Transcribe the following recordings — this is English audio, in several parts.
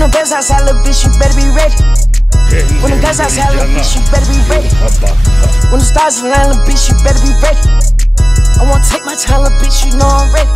When the best outside, little bitch, you better be ready. When the guns outside, little bitch, you better be ready. When the stars align, little bitch, you better be ready. I won't take my time, little bitch, you know I'm ready.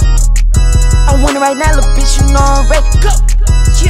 I want it right now, little bitch, you know I'm ready. Go.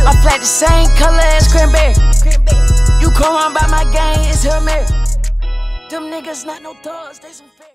I flat the same color as cranberry. You come on by my gang, it's Hail Mary. Them niggas not no thugs, they some fair.